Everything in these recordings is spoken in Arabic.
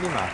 خليني معك.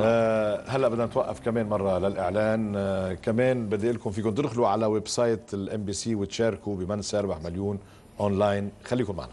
آه هلا بدنا نتوقف كمان مرة للإعلان. آه كمان بدي أقول لكم فيكم تدخلوا على website الام بي سي وتشاركوا بمن سيربح مليون أونلاين. خليكم معنا.